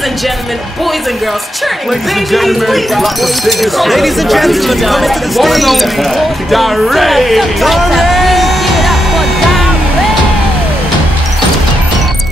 Ladies and gentlemen, boys and girls, churning Ladies and babies, gentlemen, please. rock the biggest Ladies and gentlemen, coming to the one and stage. only Darey.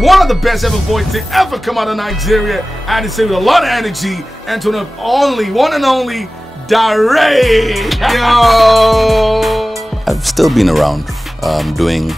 One of the best ever boys to ever come out of Nigeria. I had to with a lot of energy, and to the only, one and only Darey. Yo. I've still been around um, doing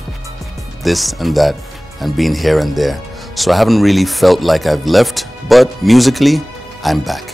this and that and being here and there. So I haven't really felt like I've left, but musically, I'm back.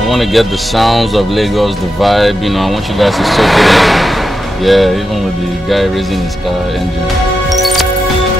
I want to get the sounds of Lagos, the vibe, you know, I want you guys to soak it in. Yeah, even with the guy raising his car engine.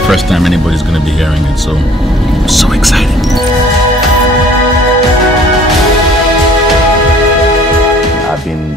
First time anybody's gonna be hearing it, so I'm so excited.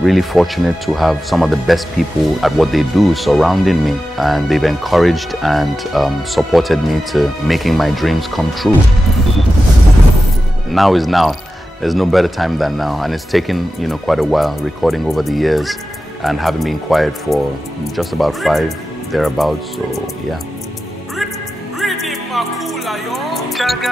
Really fortunate to have some of the best people at what they do surrounding me, and they've encouraged and um, supported me to making my dreams come true. Now is now. There's no better time than now, and it's taken you know quite a while recording over the years, and having been quiet for just about five thereabouts. So yeah.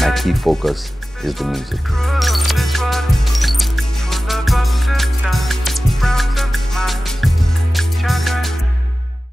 My key focus is the music.